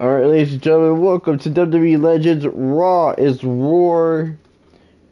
Alright, ladies and gentlemen, welcome to WWE Legends Raw is War.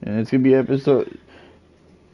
And it's going to be episode.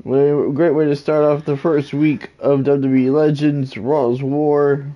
Great way to start off the first week of WWE Legends Raw is War.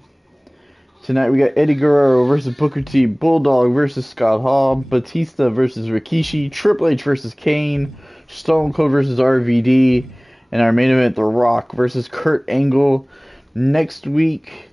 Tonight we got Eddie Guerrero versus Booker T, Bulldog versus Scott Hall, Batista versus Rikishi, Triple H versus Kane, Stone Cold versus RVD, and our main event, The Rock versus Kurt Angle. Next week,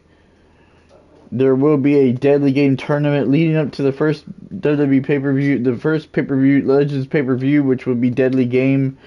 there will be a Deadly Game tournament leading up to the first WWE pay per view, the first pay per view Legends pay per view, which will be Deadly Game.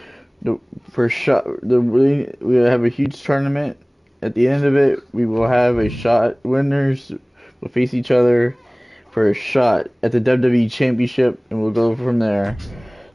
The for shot, the we will have a huge tournament. At the end of it, we will have a shot. Winners will face each other for a shot at the WWE Championship, and we'll go from there.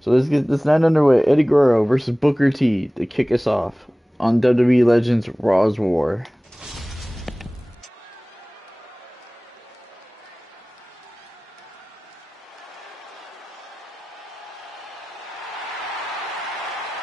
So let's get this night underway. Eddie Guerrero versus Booker T to kick us off on WWE Legends Raw's War.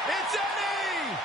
It's Eddie!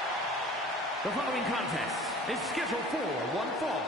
The following contest is scheduled for one fall.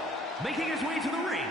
Making his way to the ring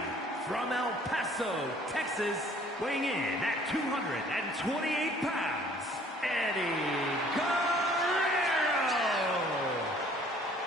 from El Paso, Texas, weighing in at 228 pounds, Eddie Guerrero!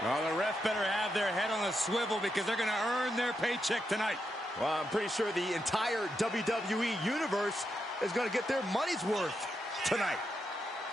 Well, the ref better have their head on a swivel because they're going to earn their paycheck tonight. Well, I'm pretty sure the entire WWE Universe is going to get their money's worth tonight.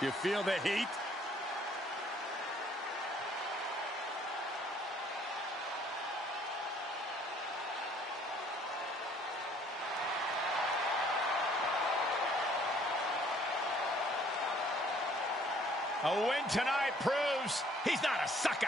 You feel the heat? A win tonight proves he's not a sucker.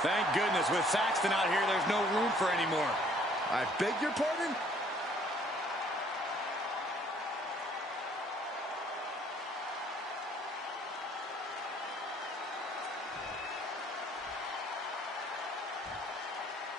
Thank goodness. With Saxton out here, there's no room for any more. I beg your pardon?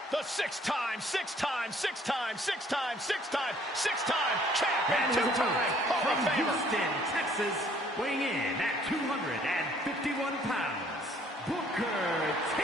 The six-time, six-time, six-time, six-time, six-time, six-time champion, two-time Hall of Famer. Houston, Texas, weighing in at 251 pounds, Booker T!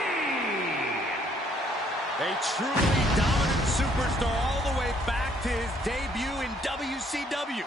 A truly dominant superstar all the way back to his debut in WCW.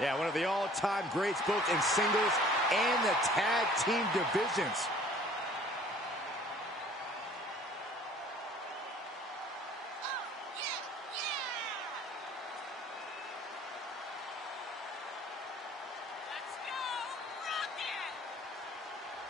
Yeah, one of the all-time greats both in singles and the tag team divisions.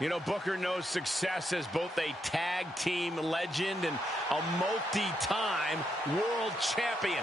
You know, Booker knows success as both a tag team legend and a multi-time world champion.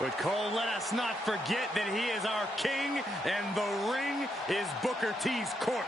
But Cole, let us not forget that he is our king and the ring is Booker T's court.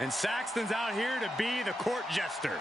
And Saxton's out here to be the court jester.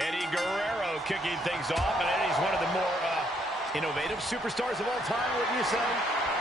Eddie Guerrero kicking things off, and Eddie's one of the more uh, innovative superstars of all time, wouldn't you say?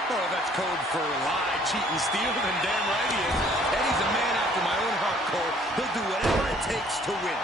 Oh, that's code for lie, cheat, and steal, then damn right he is. Eddie's a man after my own heart, Cole. He'll do whatever it takes to win.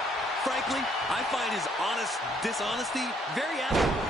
Frankly, I find his honest dishonesty very admirable.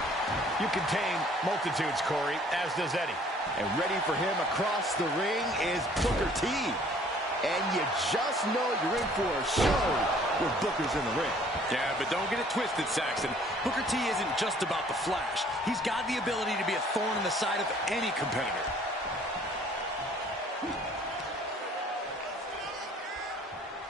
You contain multitudes, Corey, as does Eddie. And ready for him across the ring is Booker T. And you just know you're in for a show Booker's in the ring. Yeah, but don't get it twisted, Saxton. Booker T isn't just about the flash. He's got the ability to be a thorn in the side of any competitor.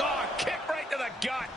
Oh, kick right to the gut.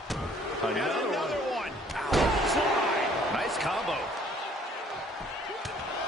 Another and another one. one. Slide. Nice combo.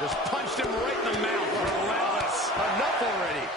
Just punched him right in the mouth. Relentless. Enough already.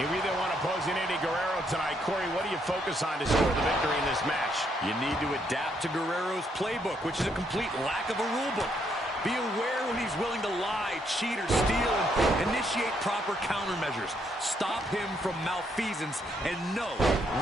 You either one opposing Eddie Guerrero tonight. Corey, what do you focus on to score the victory in this match? You need to adapt to Guerrero's playbook, which is a complete lack of a rule book. Be aware when he's willing to lie, cheat, or steal, and initiate proper countermeasures. Stop him from malfeasance, and know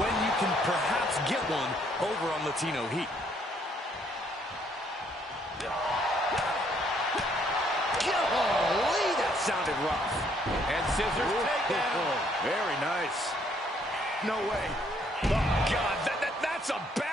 when you can perhaps get one over on Latino Heat. Golly, that sounded rough. And scissors takedown. Very nice. No way. Oh, God, that, that, that's a bad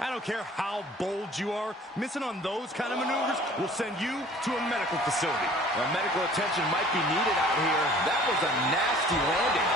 I don't care how bold you are, missing on those kind of maneuvers will send you to a medical facility. Well, medical attention might be needed out here. That was a nasty landing.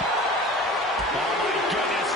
Oh, my goodness.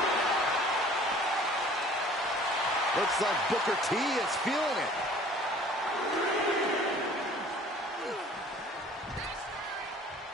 Looks like Booker T is feeling it.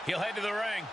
He'll head to the ring.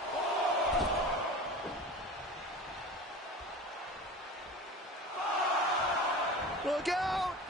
Look out!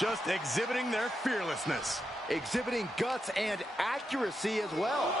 Just exhibiting their fearlessness. Exhibiting guts and accuracy as well.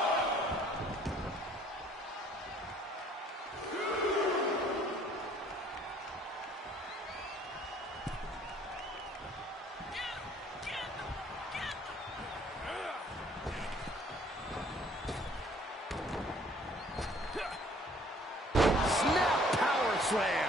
Snap power slam!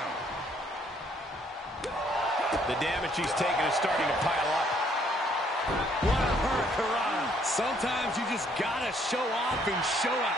The damage he's taken is starting to pile up. What a hurricane. Sometimes you just gotta show off and show out.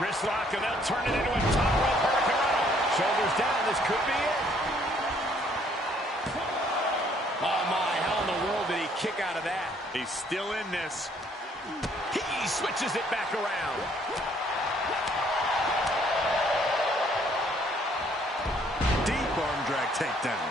Wrist lock, and they'll turn it into a top rope hurricane. Shoulders down, this could be it. Oh my, how in the world did he kick out of that? He's still in this. He switches it back around. Deep arm drag takedown.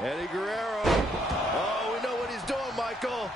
Eddie Guerrero. Oh, we know what he's doing, Michael.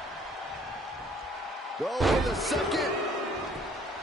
Go for the second.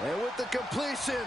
And with the completion,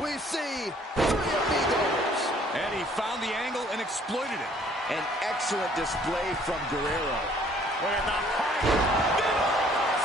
we see three amigos. And he found the angle and exploited it. An excellent display from Guerrero. Look at the height.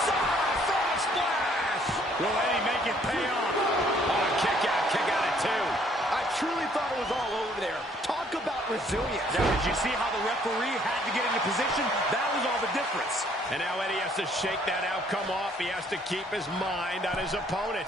Side front splash. Will Eddie make it pay off? Oh, kick out, kick out at two. I truly thought it was all over there. Talk about resilience. Now, did you see how the referee had to get into position? That was all the difference. And now Eddie has to shake that outcome off. He has to keep his mind on his opponent.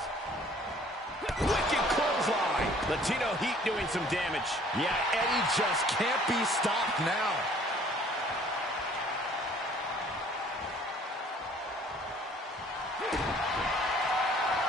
Wicked clothesline. Latino Heat doing some damage. Yeah, Eddie just can't be stopped now.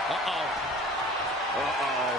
Uh-oh. Uh-oh.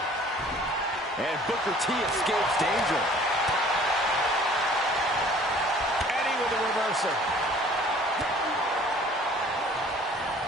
And Booker T escapes danger. Eddie with a reversal.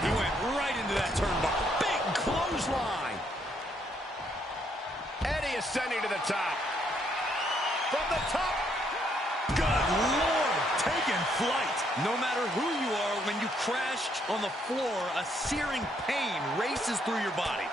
He went right into that turnbuckle. Big clothesline. Ascending to the top. From the top. Good Lord, taking flight. No matter who you are, when you crash on the floor, a searing pain races through your body.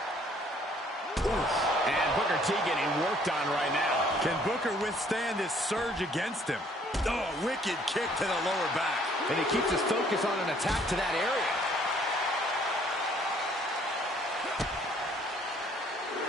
And Booker T getting worked on right now. Can Booker withstand this surge against him? Oh, wicked kick to the lower back. And he keeps his focus on an attack to that area.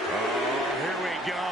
Oh, here we go.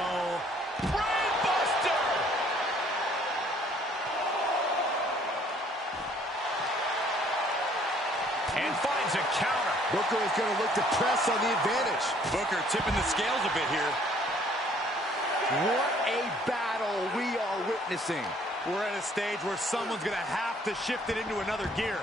Brainbuster! And finds a counter. Booker is going to look to press on the advantage. Booker tipping the scales a bit here. What a battle we are witnessing. We're at a stage where someone's going to have to shift it into another gear.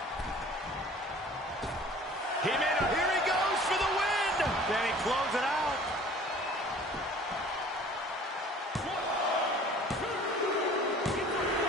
He made a... Here he goes for the win! Then he close it out.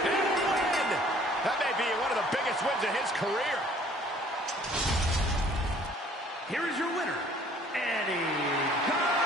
And a win! That may be one of the biggest wins of his career. Here is your winner, Eddie Guerrero.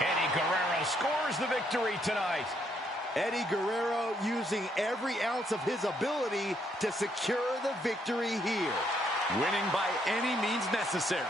Eddie Guerrero scores the victory tonight. Eddie Guerrero using every ounce of his ability to secure the victory here. Winning by any means necessary.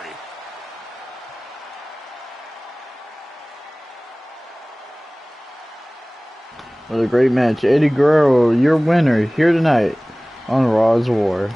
What a great match. Eddie Guerrero, your winner here tonight on Raw's War.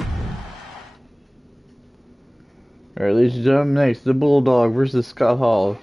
Alright, ladies and gentlemen, next, the Bulldog versus Scott Hall.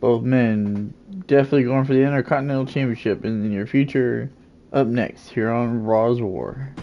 Both men definitely going for the Intercontinental Championship in the near future. Up next, here on Raw's War.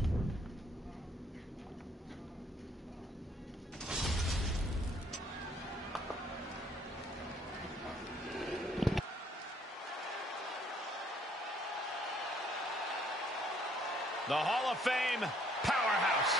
The Hall of Fame powerhouse.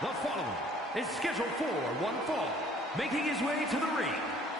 The following is scheduled for one fall making his way to the ring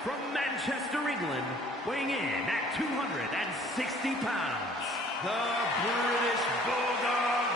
from Manchester, England, weighing in at 260 pounds, the British Bulldog,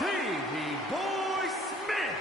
Davey Boy Smith.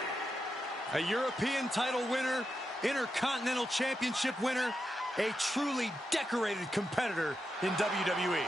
A European title winner, Intercontinental Championship winner, a truly decorated competitor in WWE.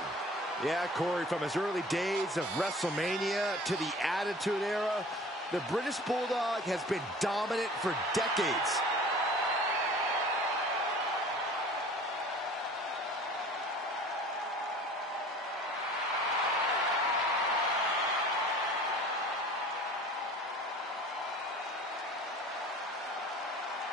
Yeah, Corey, from his early days of WrestleMania to the Attitude Era, the British Bulldog has been dominant for decades.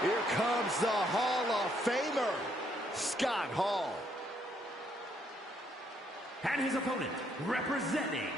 Here comes the Hall of Famer, Scott Hall. And his opponent, representing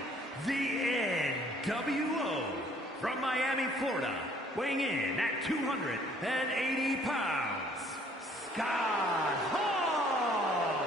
the NWO from Miami, Florida, weighing in at 280 pounds, Scott Hall.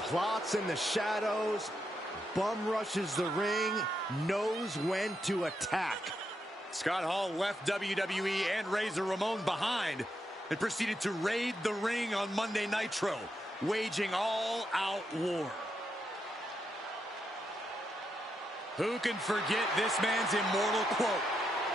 Plots in the shadows, bum rushes the ring, knows when to attack. Scott Hall left WWE and Razor Ramon behind and proceeded to raid the ring on Monday Nitro, waging all-out war. Who can forget this man's immortal quote?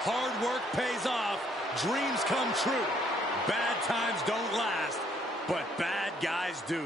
Hard work pays off, dreams come true. Bad times don't last, but bad guys do.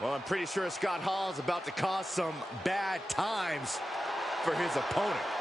Well, I'm pretty sure Scott Hall is about to cause some bad times for his opponent.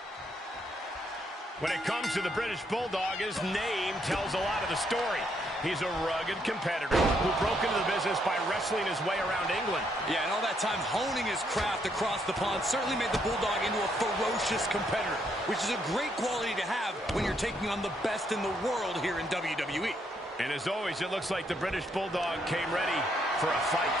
It comes to the British Bulldog, his name tells a lot of the story. He's a rugged competitor who broke into the business by wrestling his way around England. Yeah, and all that time honing his craft across the pond certainly made the Bulldog into a ferocious competitor, which is a great quality to have when you're taking on the best in the world here in WWE. And as always, it looks like the British Bulldog came ready for a fight.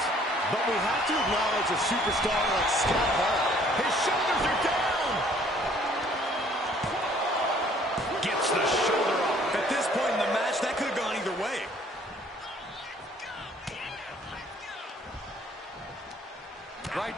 But we have to acknowledge a superstar like Scott Hall. His shoulders are down!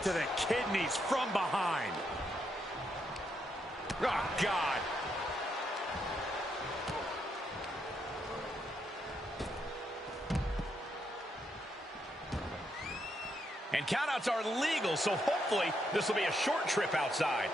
To the kidneys from behind. Oh, God. And countouts are legal, so hopefully this will be a short trip outside.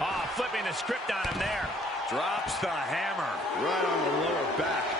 Ah, flipping the script on him there. Drops the hammer. Right on the lower back.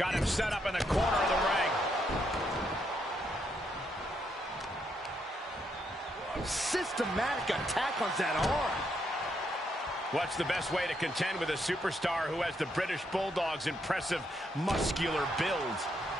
Got him set up in the corner of the ring. Systematic attack on that arm. What's the best way to contend with a superstar who has the British Bulldog's impressive muscular build?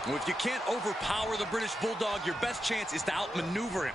Well, if you can't overpower the British Bulldog, your best chance is to outmaneuver him.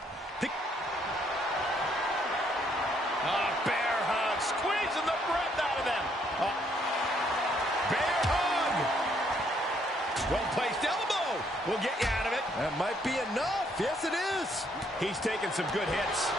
He's taking some good hits.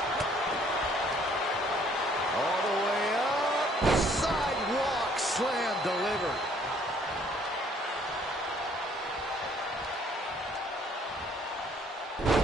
All the way up. Sidewalk slam delivered.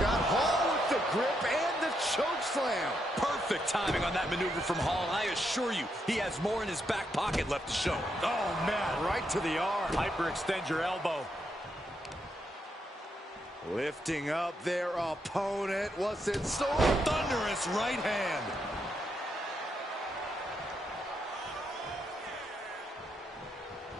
Got Hall with the grip and the choke slam. perfect timing on that maneuver from Hall. I assure you, he has more in his back pocket left to show. Oh, man, right to the arm. Hyperextend your elbow. Lifting up their opponent. What's it? So Thunderous right hand.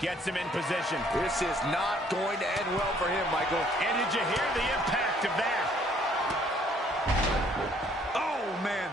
Gets him in position. This is not going to end well for him, Michael. And did you hear the impact of that? Oh, man.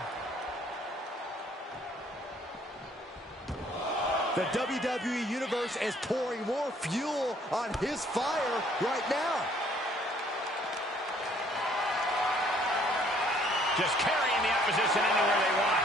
The WWE Universe is pouring more fuel on his fire right now. Just carrying the opposition anywhere they want.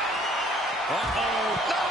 Uh-oh. No!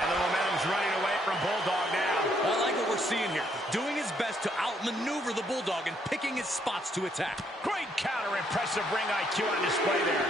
And the momentum's running away from Bulldog now. I like what we're seeing here. Doing his best to outmaneuver the Bulldog and picking his spots to attack. Great counter. Impressive ring IQ on display there.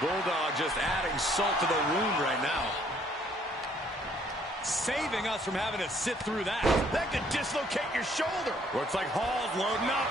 Bulldog just adding salt to the wound right now. Saving us from having to sit through that. That could dislocate your shoulder. Looks like Hall's loading up.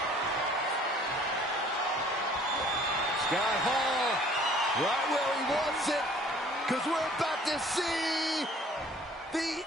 Scott Hall, right where he wants it, because we're about to see the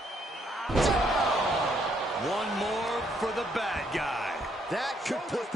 One more for the bad guy. That could put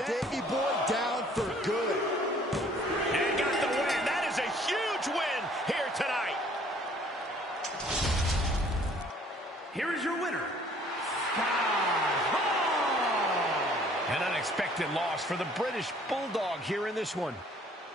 loss for the British Bulldog here in this one.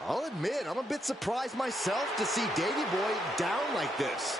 I'll admit, I'm a bit surprised myself to see Davey Boy down like this.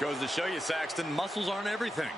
Goes to show you, Saxton, muscles aren't everything.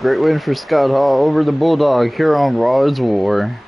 Great win for Scott Hall over the Bulldog here on Raw's War.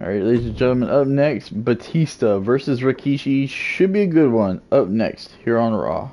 Alright, ladies and gentlemen, up next, Batista versus Rikishi. Should be a good one. Up next, here on Raw.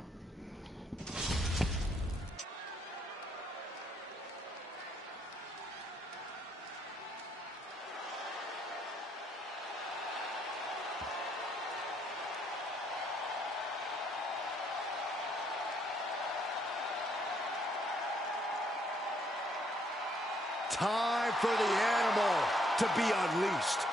Thank you.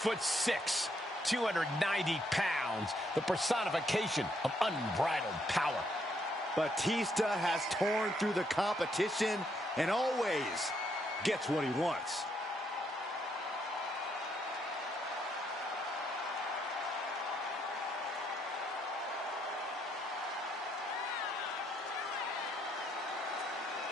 Foot six, 290 pounds. The personification of unbridled power. Batista has torn through the competition and always gets what he wants.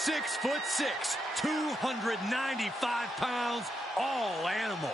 Six foot six, 295 pounds, all animal.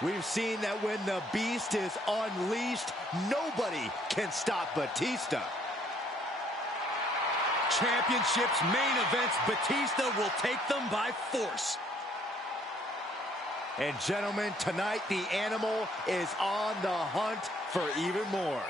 We've seen that when the beast is unleashed, nobody can stop Batista. Championships, main events, Batista will take them by force. And gentlemen, tonight the animal is on the hunt for even more.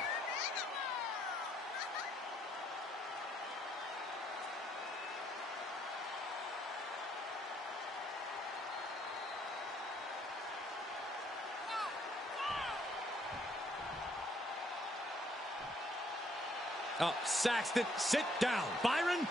Oh, Saxton, sit down. Byron,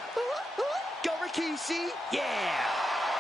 Go Rikishi! Yeah!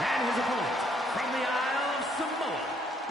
And his opponent from the Isle of Samoa,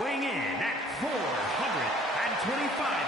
weighing in at 425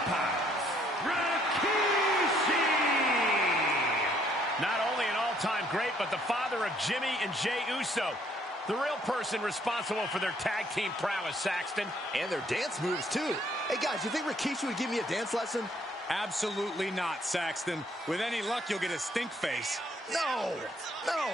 pounds, Rikishi! Not only an all-time great, but the father of Jimmy and Jay Uso. The real person responsible for their tag team prowess, Saxton. And their dance moves, too. Hey, guys, you think Rikishi would give me a dance lesson? Absolutely not, Saxton. With any luck, you'll get a stink face. No! No!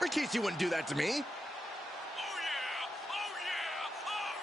Rikishi wouldn't do that to me. Oh, yeah. Oh, yeah. Oh,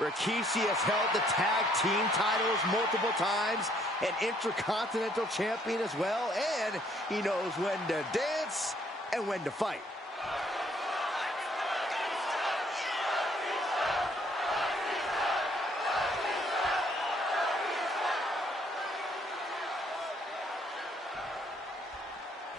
yeah. Rikishi has held the tag team titles multiple times, an intercontinental champion as well, and he knows when to dance and when to fight.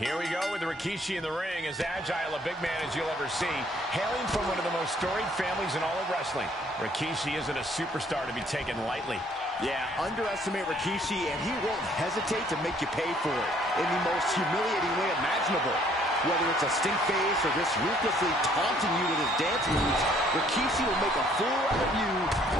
Here we go with Rikishi in the ring, as agile a big man as you'll ever see, hailing from one of the most storied families in all of wrestling. Rikishi isn't a superstar to be taken lightly. Yeah, underestimate Rikishi, and he won't hesitate to make you pay for it in the most humiliating way imaginable. Whether it's a stink face or just ruthlessly taunting you with his dance moves, Rikishi will make a fool out of you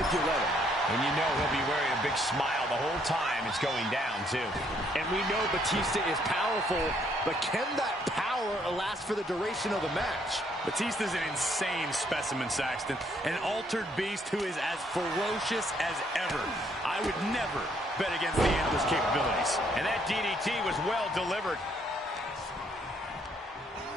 if you let him. And you know he'll be wearing a big smile the whole time it's going down, too. And we know Batista is powerful, but can that power last for the duration of the match? Batista's an insane specimen, Saxton. An altered beast who is as ferocious as ever. I would never bet against the animal's capabilities. And that DDT was well delivered.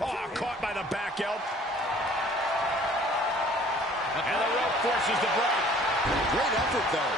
Oh, caught by the back elbow. Forces the break. Great effort, though.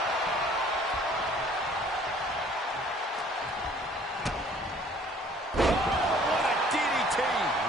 Oh, what a DDT.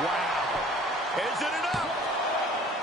Wow. Is it enough?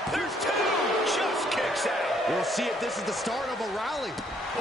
There's two. Just kicks out. We'll see if this is the start of a rally.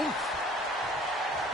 Oof.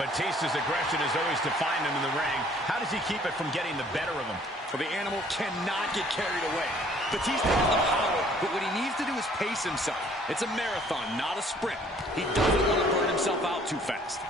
Batista's aggression has always defined him in the ring. How does he keep it from getting the better of him? Well, the animal cannot get carried away. Batista has the power, but what he needs to do is pace himself. It's a marathon, not a sprint. He doesn't want to burn himself out too fast.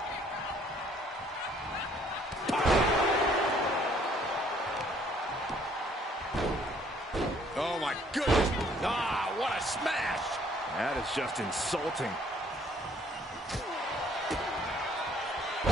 Oh, my goodness. Ah, what a smash. That is just insulting.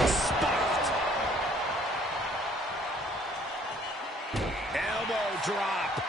Spiked. Elbow drop.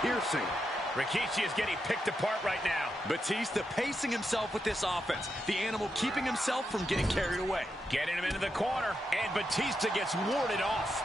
Piercing. Rikishi is getting picked apart right now. Batista pacing himself with this offense. The animal keeping himself from getting carried away. Getting him into the corner, and Batista gets warded off.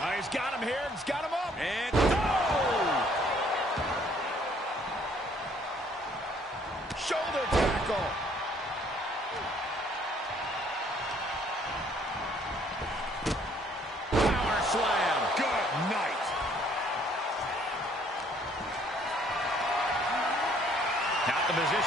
Oh, he's got him here. He's got him up. And Oh!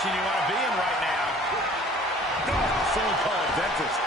Position you want to be in right now. Oh, someone call a dentist.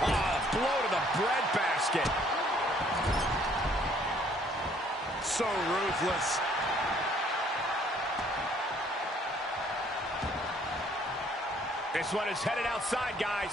Oh, blow to the bread basket. So ruthless. This one is headed outside, guys.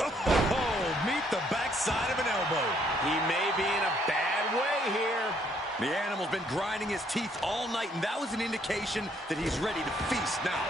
Oh, meet the backside of an elbow. He may be in a bad way here. Animal's been grinding his teeth all night, and that was an indication that he's ready to feast now.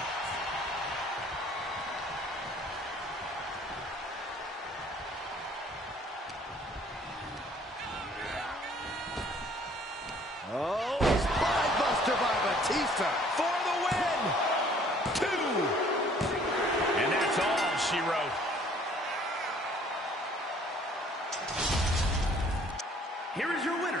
Here is your winner,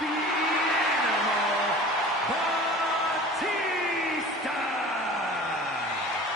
the Animal Batista.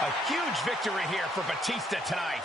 A huge victory here for Batista tonight.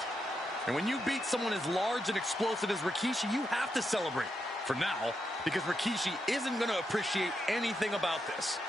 And when you beat someone as large and explosive as Rikishi, you have to celebrate. For now, because Rikishi isn't going to appreciate anything about this.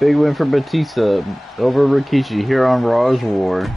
Big win for Batista over Rikishi here on Raw's War.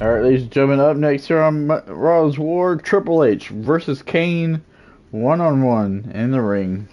Alright, ladies and gentlemen, up next here on Raw's War, Triple H versus Kane, one on one in the ring.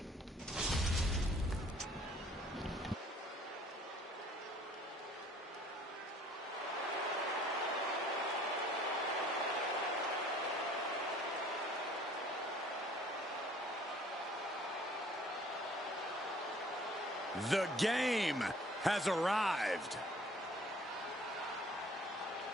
The game has arrived.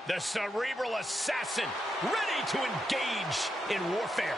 The cerebral assassin ready to engage in warfare.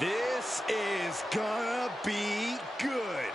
This is gonna be good.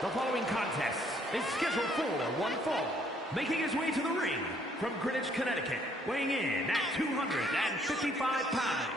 The following contest is scheduled for one fall, making his way to the ring from Greenwich, Connecticut, weighing in at 255 pounds,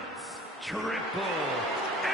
Triple H!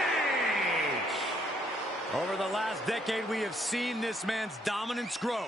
Over the last decade, we have seen this man's dominance grow.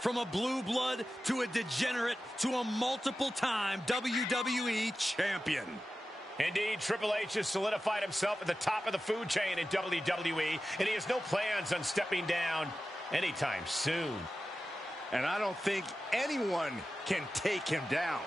From a blue blood to a degenerate to a multiple-time WWE champion. Indeed, Triple H has solidified himself at the top of the food chain in WWE, and he has no plans on stepping down anytime soon. And I don't think anyone can take him down.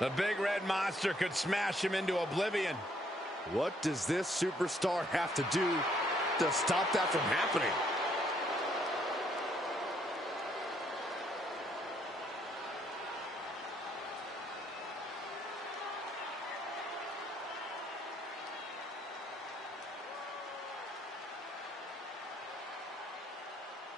The big red monster could smash him into oblivion. What does this superstar have to do to stop that from happening?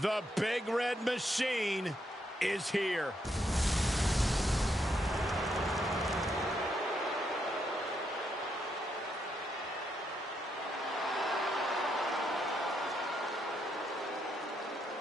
The Big Red Machine is here.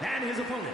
And his opponent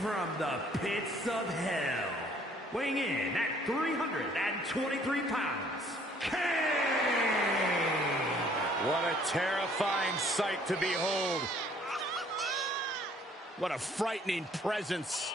from the pits of hell, weighing in at 323 pounds, Kane! What a terrifying sight to behold. What a frightening presence.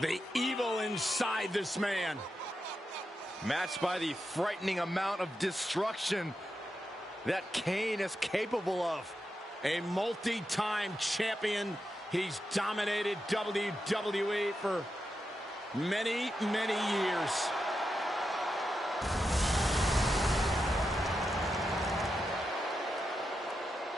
The evil inside this man. Matched by the frightening amount of destruction that Kane is capable of. A multi-time champion. He's dominated WWE for many, many years.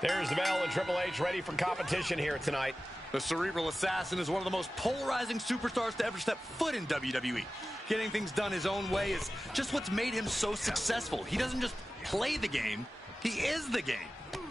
There's the bell and Triple H ready for competition here tonight. The Cerebral Assassin is one of the most polarizing superstars to ever step foot in WWE. Getting things done his own way is just what's made him so successful. He doesn't just play the game, he is the game.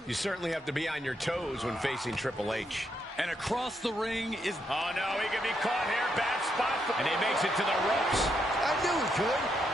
You certainly have to be on your toes when facing Triple H. And across the ring is... Oh no, he could be caught here. Bad spot. And he makes it to the ropes. I knew he could.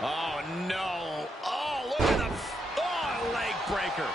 Oh no. Oh, look at the... Oh, leg breaker.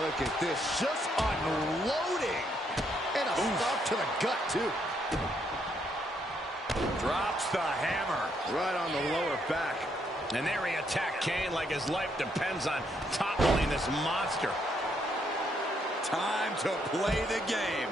Look at this, just unloading. And a stop to the gut, too. Drops the hammer. Right on the lower back. And there he attacked Kane like his life depends on toppling this monster. Time to play the game.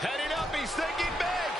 Heading up, he's thinking big.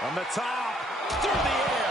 From the top, through the air.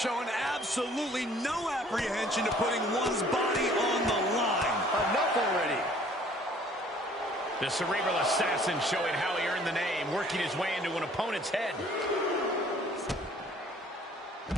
Showing absolutely no apprehension to putting one's body on the line. Enough already. The Cerebral Assassin showing how he earned the name, working his way into an opponent's head.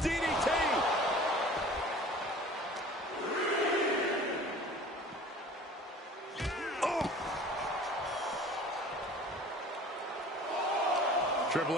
DDT.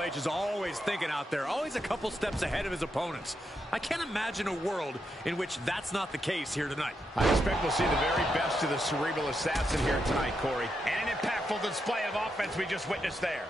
Triple H is always thinking out there, always a couple steps ahead of his opponents. I can't imagine a world in which that's not the case here tonight. I expect we'll see the very best of the Cerebral Assassin here tonight, Corey. And an impactful display of offense we just witnessed there.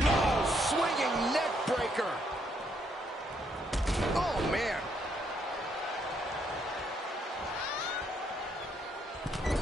Oh, swinging neck breaker. Oh, man.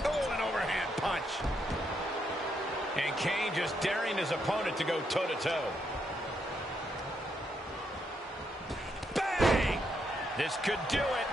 Oh, an overhand punch. And Kane just daring his opponent to go toe-to-toe. Bang! This could do it.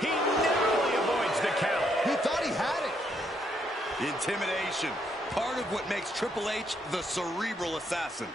He narrowly avoids the count. He thought he had it. Intimidation, part of what makes Triple H the cerebral assassin.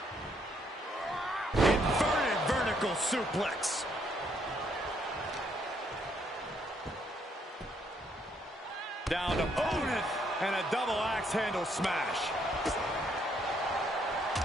Inverted vertical suplex. Down to own it, and a double axe handle smash.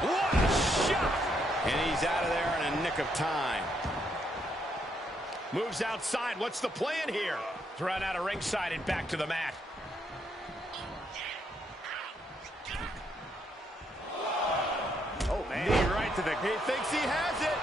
What a shot! And he's out of there in a nick of time. Moves outside. What's the plan here? Thrown out of ringside and back to the mat. Oh, man. Knee right to the... He thinks he has it.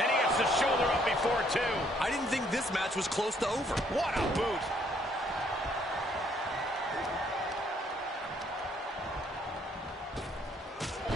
And he gets the shoulder up before two. I didn't think this match was close to over. What a boot.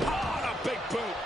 Oh, a big boot.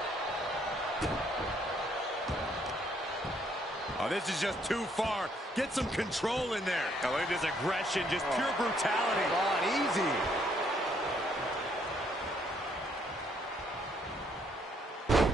Oh, this is just too far. Get some control in there. Oh, look at this aggression, just oh. pure brutality. Come on, easy.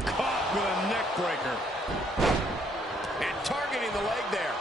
Caught with a neck breaker. And targeting the leg there.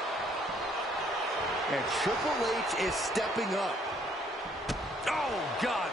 And Triple H is stepping up. Oh, God.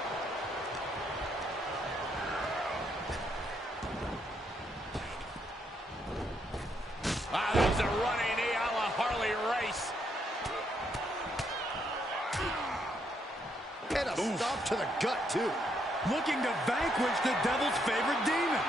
Ah, there's a running knee a la Harley Race. And a stop to too. Looking to vanquish the devil's favorite demon.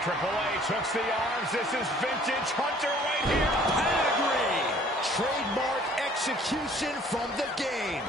Triple H hooks the arms. This is vintage Hunter right here. Pedigree. Trademark execution from the game.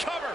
Cover.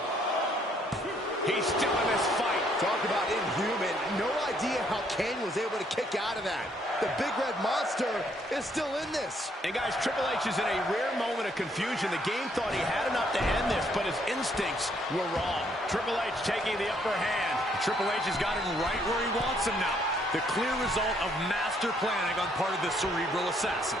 He's still in this fight. Talk about inhuman. No idea how Kane was able kick out of that. The big red monster is still in this. And guys, Triple H is in a rare moment of confusion. The game thought he had enough to end this, but his instincts were wrong. Triple H taking the upper hand. Triple H has got him right where he wants him now. The clear result of master planning on part of the cerebral assassin.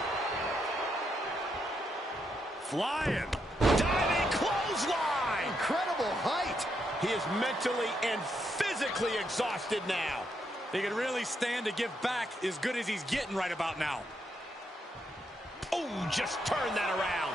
Flying. Diving clothesline. Incredible height. He is mentally and physically exhausted now. He can really stand to give back as good as he's getting right about now. Oh, just turn that around.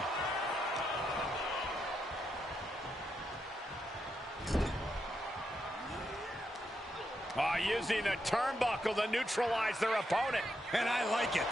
Oh, using the turnbuckle to neutralize their opponent. And I like it.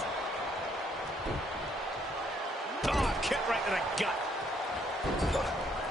Oh, kick right to the gut.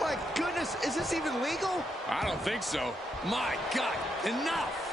My goodness, is this even legal? I don't think so. My God, enough.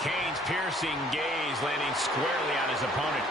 Kane's piercing gaze landing squarely on his opponent.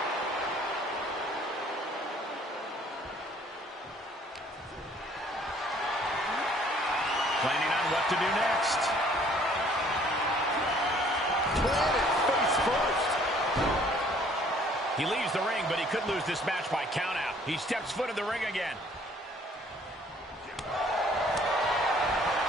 Planning on what to do next. Planet face first. He leaves the ring, but he could lose this match by countout. He steps foot in the ring again.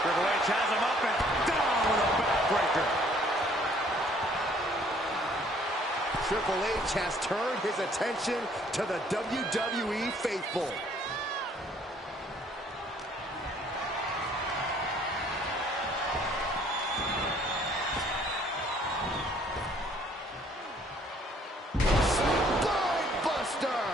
Triple H has him up and down with a backbreaker. Triple H has turned his attention to the WWE faithful.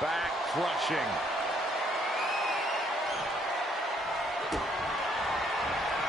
Back crushing.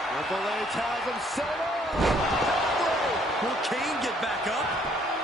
Triple H has him set up. Will Kane get back up?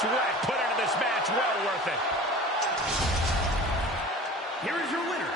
Sweat put into this match. Well worth it. Here is your winner,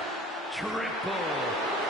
Triple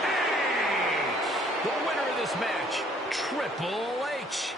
H. The winner of this match, Triple H.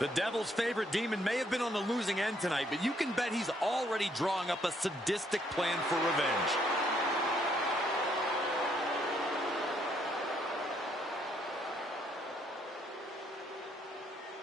The Devil's favorite demon may have been on the losing end tonight, but you can bet he's already drawing up a sadistic plan for revenge.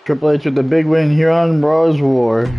Triple H with the big win here on Raw's War.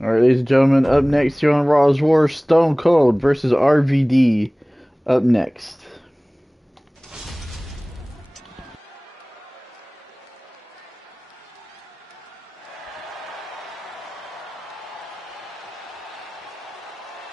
Alright, ladies and gentlemen, up next here on Raw's War, Stone Cold versus RVD. Up next.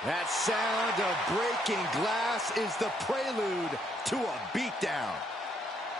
That sound of breaking glass is the prelude to a beatdown.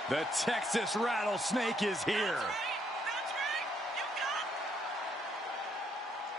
The Texas Rattlesnake is here.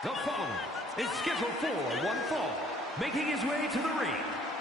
The following is scheduled for one fall. Making his way to the ring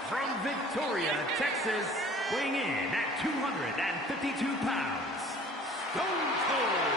from Victoria, Texas, weighing in at 252 pounds, Stone Cold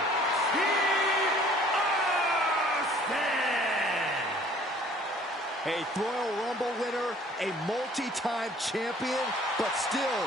Steve Austin! A Royal Rumble winner, a multi-time champion, but still,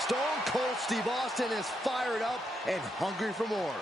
Stone Cold Steve Austin is fired up and hungry for more.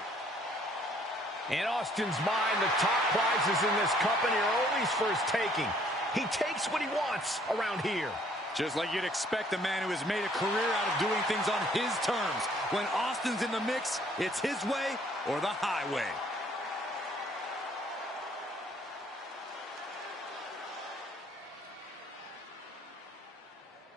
In Austin's mind, the top prizes in this company are always for his taking. He takes what he wants around here. Just like you'd expect a man who has made a career out of doing things on his terms. When Austin's in the mix, it's his way or the highway.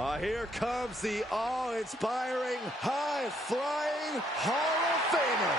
Uh, here comes the awe-inspiring, high-flying Hall of Famer.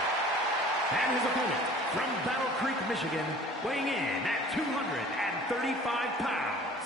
And his opponent from Battle Creek, Michigan, weighing in at 235 pounds,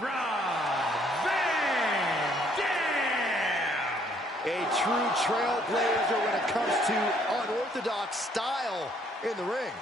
Rob Van Dam! A true trailblazer when it comes to unorthodox style in the ring.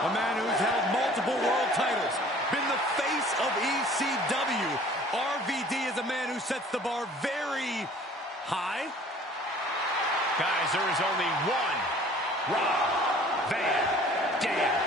A man who's held multiple world titles, been the face of ECW. RVD is a man who sets the bar very high. Guys, there is only one Rob Van Dam.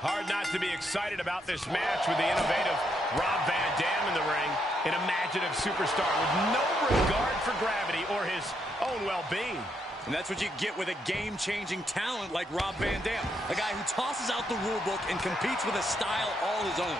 Hard not to be excited about this match with the innovative Rob Van Dam in the ring, an imaginative superstar with no regard for gravity or his own well-being. And that's what you get with a game-changing talent like Rob Van Dam. A guy who tosses out the rulebook and competes with a style all his own.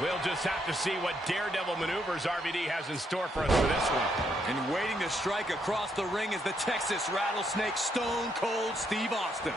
We'll just have to see what daredevil maneuvers RVD has in store for us for this one. And waiting to strike across the ring is the Texas Rattlesnake Stone Cold Steve Austin.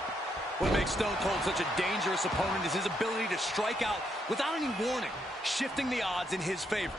What makes Stone Cold such a dangerous opponent is his ability to strike out without any warning, shifting the odds in his favor.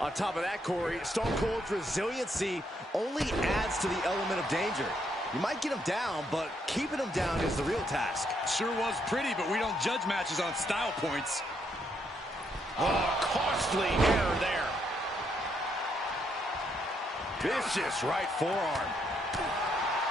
On top of that, Corey, Stone Cold's resiliency only adds to the element of danger. You might get him down, but keeping him down is the real task. Sure was pretty, but we don't judge matches on style points. Oh, costly error there. Vicious right forearm.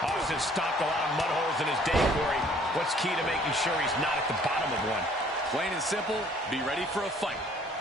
Austin stopped a lot of mud holes in his day, Corey. What's key to making sure he's not at the bottom of one? Plain and simple, be ready for a fight.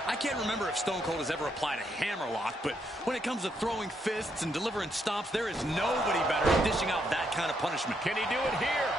I can't remember if Stone Cold has ever applied a hammerlock, but when it comes to throwing fists and delivering stomps, there is nobody better at dishing out that kind of punishment. Can he do it here?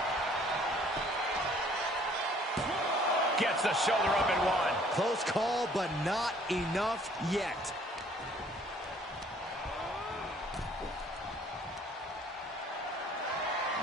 Gets the shoulder up and one. Close call, but not enough yet.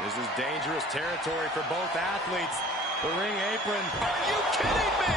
This is dangerous territory for both athletes. The ring apron. Are you kidding me?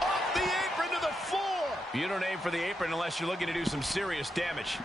Off the apron to the floor. You don't aim for the apron unless you're looking to do some serious damage.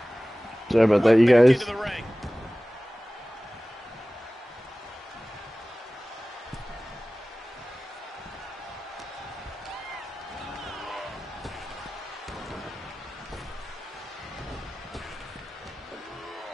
Sorry about that, you guys. into the ring.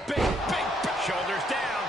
Big, big, big shoulders down.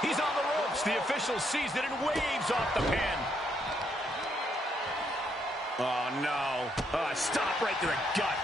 He's on the ropes. The official sees it and waves off the pin. Oh, no. Uh, stop right to the gut.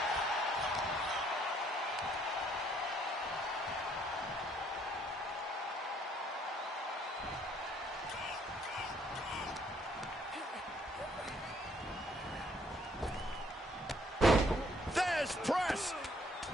Thesz press.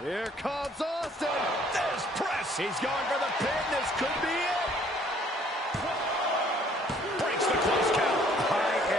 Here comes Austin. Thesz press. He's going for the pin. This could be it. Breaks the close count. I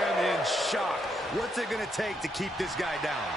am in shock. What's it going to take to keep this guy down?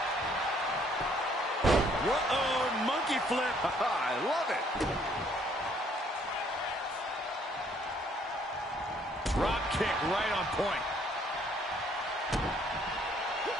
Uh-oh, monkey flip. I love it. Drop kick right on point.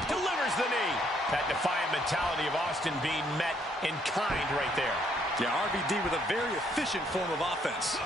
Delivers the knee. That defiant mentality of Austin being met in kind right there. Yeah, RVD with a very efficient form of offense.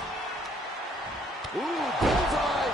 Ooh, bullseye.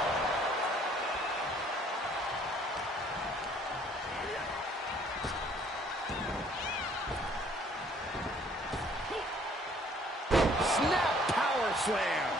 Snap power slam.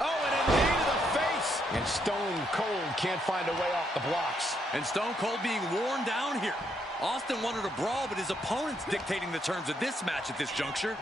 Oh, and a knee to the face. And Stone Cold can't find a way off the blocks. And Stone Cold being worn down here. Austin wanted a brawl, but his opponent's dictating the terms of this match at this juncture.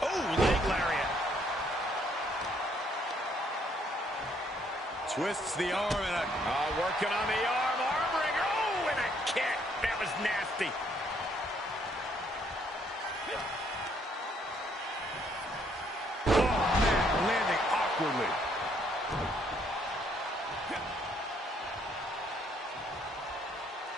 Oh, leg lariat. Twists the arm and a... Oh, working on the arm. Arm wringer. Oh, and a kick. That was nasty.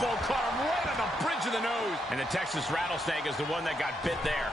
Elbow caught him right on the bridge of the nose. And the Texas Rattlesnake is the one that got bit there.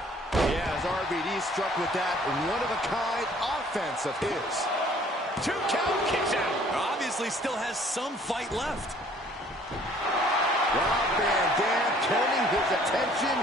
Yeah, as RVD struck with that one-of-a-kind offense of his. Two count kicks out. Obviously still has some fight left. Rob Van Dam turning his attention.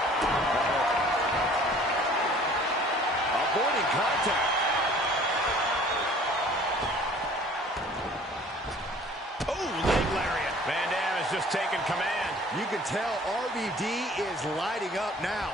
Avoiding contact. Oh, leg lariat. Van Dam has just taken command. You can tell RVD is lighting up now.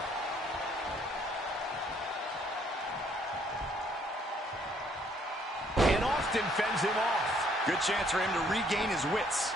And Austin fends him off. Good chance for him to regain his wits.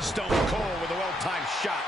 Stone Cold with a well-timed shot.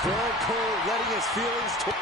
Stone Cold letting his feelings to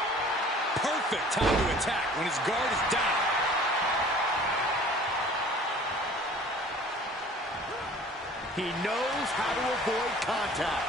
Perfect time to attack when his guard is down. He knows how to avoid contact.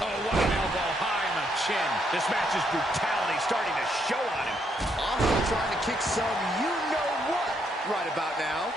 Oh, what an elbow high in the chin. This match's brutality starting to show on him. Austin trying to kick some you-know-what right about now.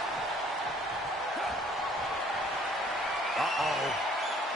Uh-oh.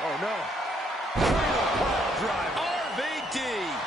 Oh, no. Drive. RVD.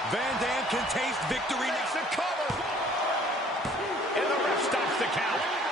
Van Dam can taste victory Makes now. the cover. And the ref stops the count.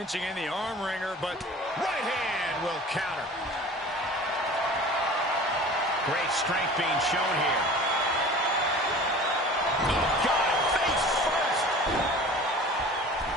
Cinching in the arm wringer, but Right hand will counter. Great strength being shown here. Oh, God, face first.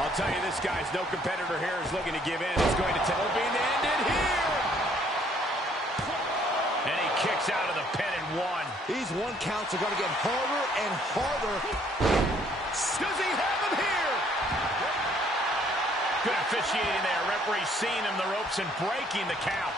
I'll tell you, this guy's no competitor here is looking to give in. It's going to tell being ended here. And he kicks out of the pin and one. These one counts are going to get harder and harder. Does he have him here? Officiating there. Referee seeing him the ropes and breaking the count.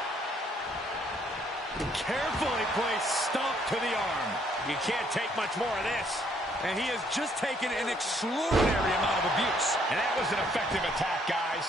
carefully placed stomp to the arm. You can't take much more of this. And he has just taken an extraordinary amount of abuse. And that was an effective attack, guys.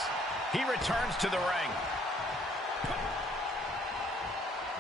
He returns to the ring.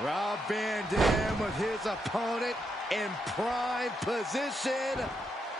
Rob Van Dam with his opponent in prime position.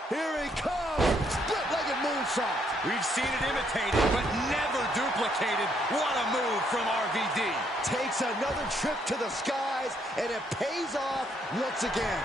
Here he comes. Split-legged moonsault. We've seen it imitated, but never duplicated. What a move from RVD. Takes another trip to the skies, and it pays off once again.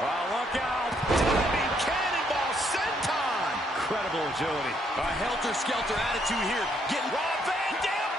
Oh, look out. Diving cannonball senton. Incredible agility. A helter-skelter attitude here. Getting Rob Van Dam.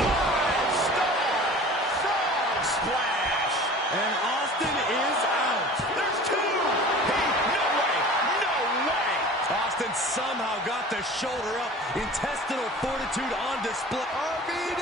Five star frog splash. And Austin is out. There's two. He, no way, no way. Austin somehow got the shoulder up. Intestinal fortitude on display. RVD.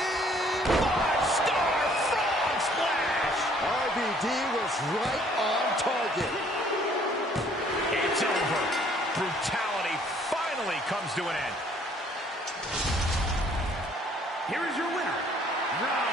Five star frog splash. RVD was right on target. It's over. Brutality finally comes to an end. Here is your winner, Rob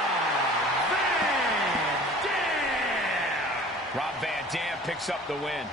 Van Dam. Rob Van Dam picks up the win.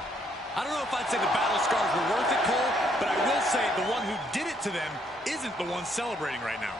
I don't know if I'd say the battle scars were worth it, Cole, but I will say the one who did it to them isn't the one celebrating right now.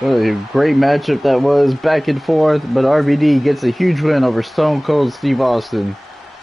What a great matchup that was, back and forth, but RVD gets a huge win over Stone Cold Steve Austin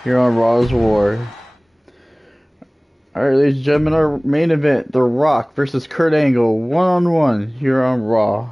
here on Raw's War. Alright, ladies and gentlemen, our main event, The Rock versus Kurt Angle, one on one here on Raw.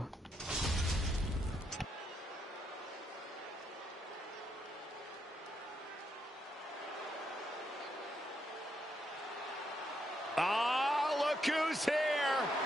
Ah, look who's here!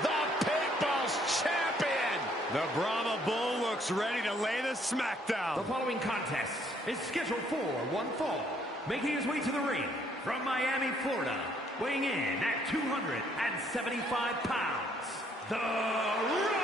The People's Champion! The Brahma Bull looks ready to lay the smackdown. The following contest is scheduled for one fall, making his way to the ring from Miami, Florida, weighing in at 275 pounds, The Rock!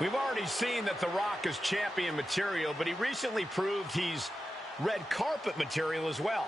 We've already seen that The Rock is champion material, but he recently proved he's red carpet material as well.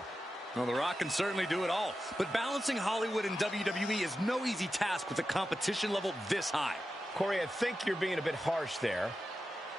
Well, The Rock can certainly do it all, but balancing Hollywood and WWE is no easy task with a competition level this high. Corey, I think you're being a bit harsh there.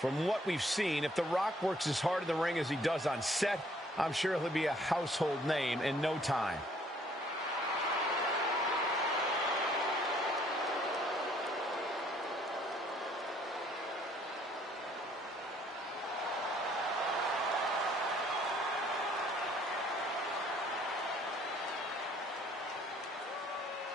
From what we've seen, if The Rock works as hard in the ring as he does on set, I'm sure he'll be a household name in no time.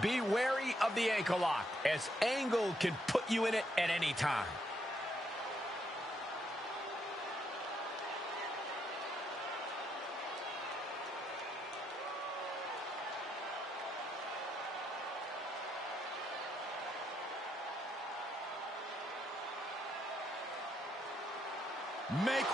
Be wary of the ankle lock, as Angle can put you in it at any time.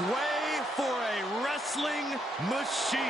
Make way for a wrestling machine.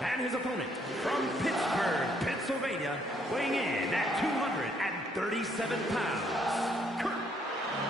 And his opponent from Pittsburgh, Pennsylvania, weighing in at 237 pounds, Kurt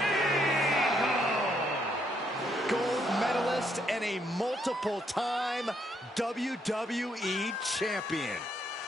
Angle! Gold medalist and a multiple-time WWE champion.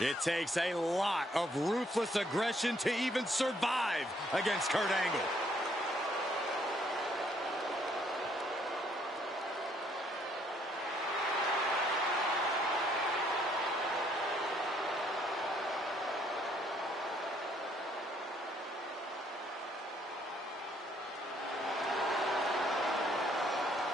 It takes a lot of ruthless aggression to even survive against Kurt Angle.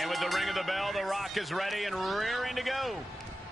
And with the ring of the bell, The Rock is ready and rearing to go.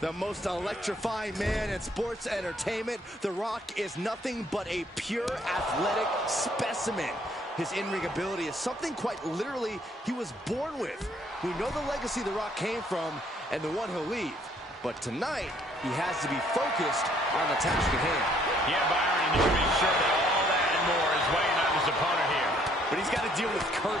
The most electrifying man in sports entertainment, The Rock is nothing but a pure athletic specimen. His in-ring ability is something quite literally he was born with. We know the legacy The Rock came from and the one he'll leave. But tonight, he has to be focused on the task at hand. Yeah, Byron, you can be sure that and more is weighing on his opponent here. But he's got to deal with Kurt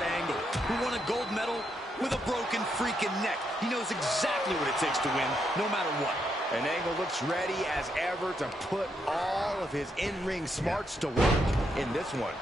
Angle, who won a gold medal with a broken freaking neck. He knows exactly what it takes to win, no matter what. And Angle looks ready as ever to put all of his in-ring smarts to work in this one.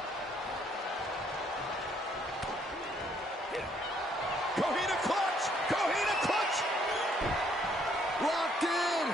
Kohina clutch! Kohina clutch! Locked in!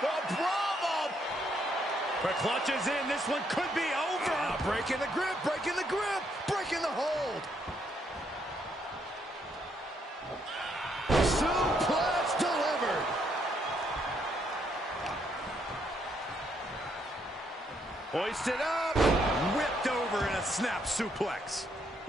The Bravo! The clutch is in. This one could be over. Ah, breaking the grip, breaking the grip, breaking the hold. Suplex delivered. Hoisted up. Whipped over in a snap suplex.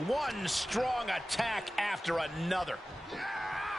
One strong attack after another.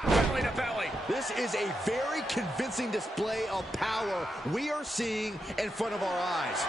Belly to belly. This is a very convincing display of power we are seeing in front of our eyes.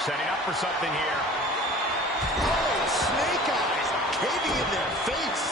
Setting up for something here. Oh, snake eyes caving in their face.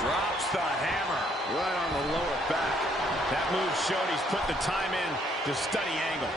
Drops the hammer right on the lower back. That move showed he's put the time in to study angle.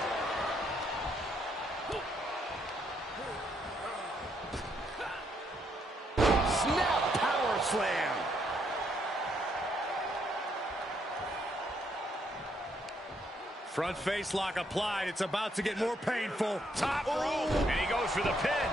Front face lock applied. It's about to get more painful. Top rope. Oh. And he goes for the pin.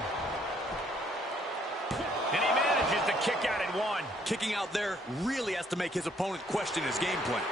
And he manages to kick out at one. Kicking out there really has to make his opponent question his game plan.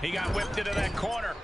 He got whipped into that corner.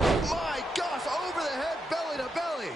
My gosh, over the head, belly to belly.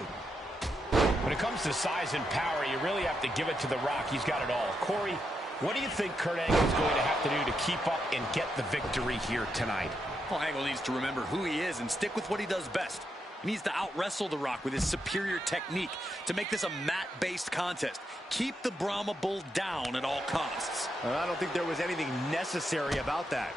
When it comes to size and power, you really have to give it to The Rock. He's got it all. Corey, what do you think Kurt Angle is going to have to do to keep up and get the victory here tonight? Well, Angle needs to remember who he is and stick with what he does best. He needs to out-wrestle The Rock with his superior technique to make this a mat-based contest. Keep the Brahma Bull down at all costs. And I don't think there was anything necessary about that.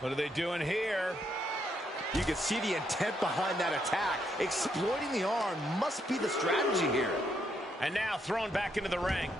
What are they doing here? You can see the intent behind that attack. Exploiting the arm must be the strategy here. And now thrown back into the ring.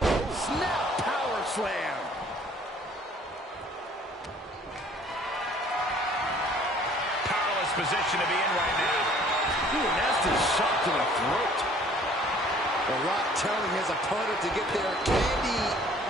Snap power slam. Powerless position to be in right now. Ooh, nasty shot to the throat. The Rock telling his opponent to get their candy,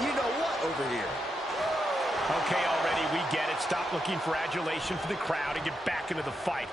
you know what, over here. Okay, already, we get it. Stop looking for adulation for the crowd and get back into the fight.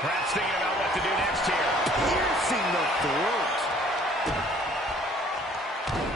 Perhaps thinking about what to do next here. Piercing the throat.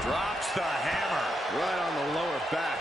Drops the hammer. Right on the lower back.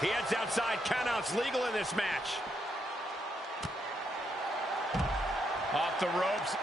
He heads outside. Countouts legal in this match. Off the ropes.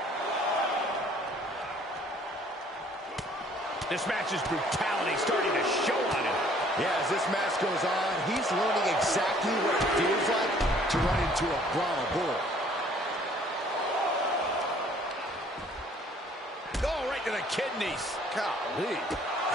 This match's brutality starting to show on him. Yeah, as this match goes on, he's learning exactly what it feels like to run into a Brahma Bull. Oh, right to the kidneys. Golly.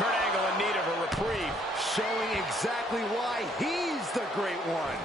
Kurt Angle in need of a reprieve. Showing exactly why he's the great one.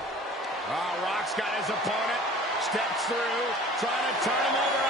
Oh, Rock's got his opponent. Steps through, trying to turn him over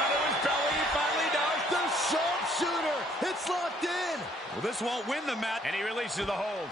Well, this won't win the match. And he releases the hold.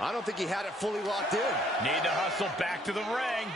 I don't think he had it fully locked in. Need to hustle back to the ring.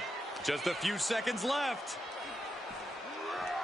Just a few seconds left.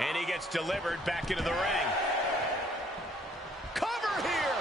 And he gets delivered back into the ring. Cover here.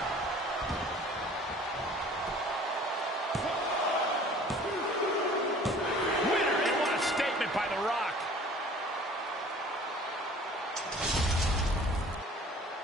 Winner, and what a statement by The Rock.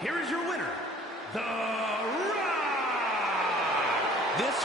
Here is your winner, The Rock! This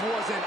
was an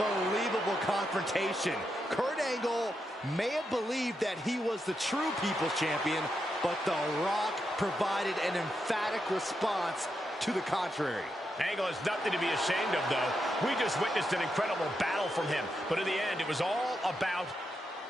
unbelievable confrontation. Kurt Angle may have believed that he was the true People's Champion, but The Rock provided an emphatic response to the contrary. Angle has nothing to be ashamed of, though. We just witnessed an incredible battle from him. But in the end, it was all about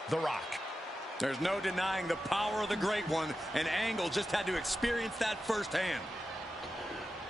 The Rock. There's no denying the power of the Great One, and Angle just had to experience that firsthand.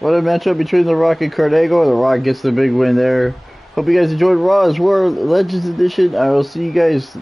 What a matchup between The Rock and Angle. The Rock gets the big win there. Hope you guys enjoyed Raw's World Legends Edition. I will see you guys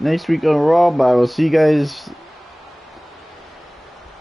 next week on Raw, but I will see you guys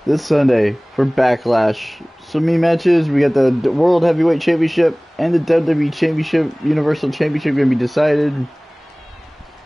this Sunday for Backlash. So many matches. We got the World Heavyweight Championship and the WWE Championship, Universal Championship going to be decided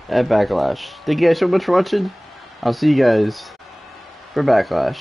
at Backlash. Thank you guys so much for watching. I'll see you guys for Backlash.